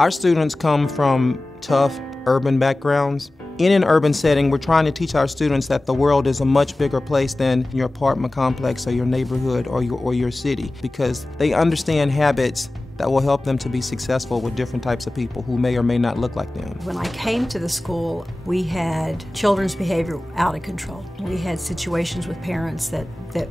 Our students come from tough urban backgrounds. In an urban setting, we're trying to teach our students that the world is a much bigger place than your apartment complex or your neighborhood or your, or your city because they understand habits that will help them to be successful with different types of people who may or may not look like them. When I came to the school, we had children's behavior out of control. We had situations with parents that, that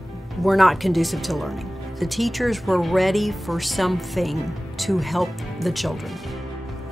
were not conducive to learning. The teachers were ready for something to help the children.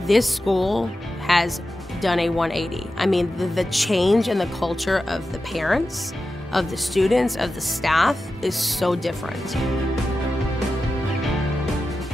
This school has done a 180. I mean, the, the change in the culture of the parents, of the students, of the staff is so different.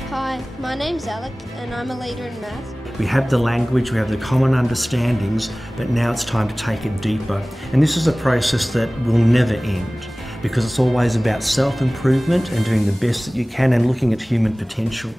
Hi, my name's Alec and I'm a leader in math. We have the language, we have the common understandings, but now it's time to take it deeper. And this is a process that will never end because it's always about self improvement and doing the best that you can and looking at human potential.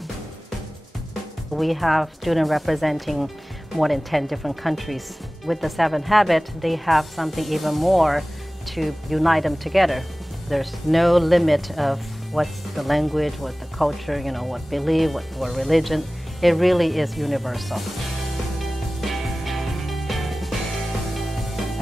We have students representing more than 10 different countries. With the Seven Habit, they have something even more to unite them together. There's no limit of what's the language, what the culture, you know, what belief, what, what religion. It really is universal.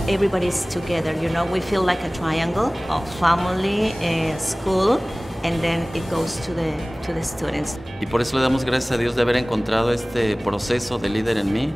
Everybody's together, you know, we feel like a triangle of family, uh, school, and then it goes to the, to the students. Y por eso le damos gracias a Dios de haber encontrado este proceso de líder en mí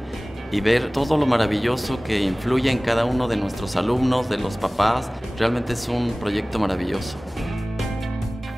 y ver todo lo maravilloso que influye en cada uno de nuestros alumnos, de los papás. Realmente es un proyecto maravilloso.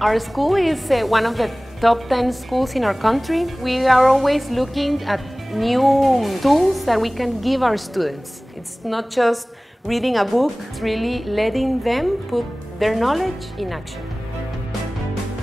Our school is uh, one of the top 10 schools in our country. We are always looking at new tools that we can give our students. It's not just reading a book, it's really letting them put their knowledge in action.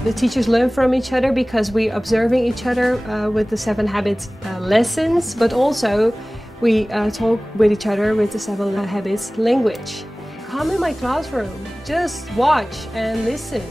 The teachers learn from each other because we're observing each other uh, with the Seven Habits uh, lessons, but also we uh, talk with each other with the Seven Habits language. Come in my classroom, just watch and listen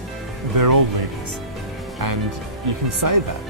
they're all leaders. And you can say that.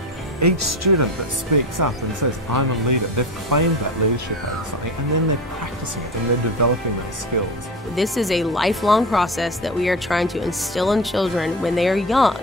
Each student that speaks up and says, I'm a leader, they've claimed that leadership over something and then they're practicing it and they're developing those skills. This is a lifelong process that we are trying to instill in children when they are young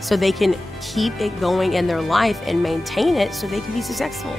so they can keep it going in their life and maintain it so they can be successful.